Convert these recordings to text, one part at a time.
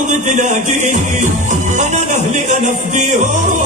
الأرض تلاقيني أنا أهلي أنا فديهم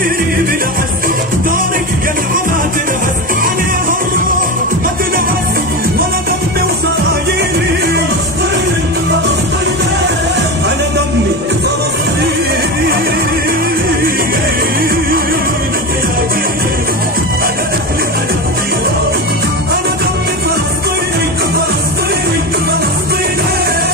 You.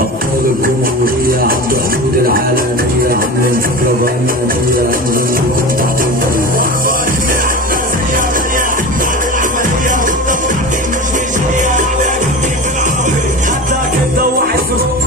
أبطال الجمهورية عند العالمية عن الفكرة بأمانية عن الجمهور تحت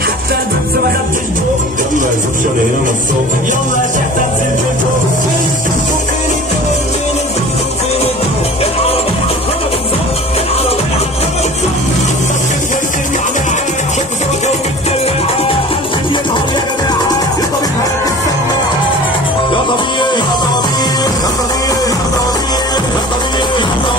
حتى ننسى ما نبتش بوك يلا يا زبشة هنا يلا يا شحتة تنزل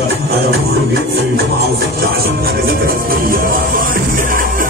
أنا مخرج في الجامعة وسبت عشان اجازات رسميه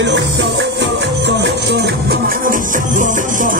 القصة القصة القصة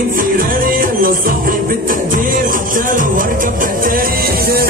راكبين فيراري أنا صاحي بالتقدير حتى لو هركب بتاري إيه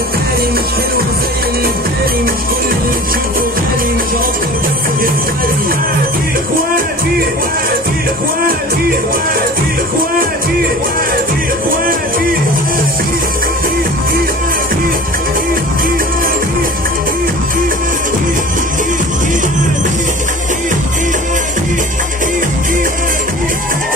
اتاري مش حلوة زي اللي في مش كل اللي تشوفه غالي مش هقدر بس غير سالي اخواتي اخواتي اخواتي اخواتي اخواتي.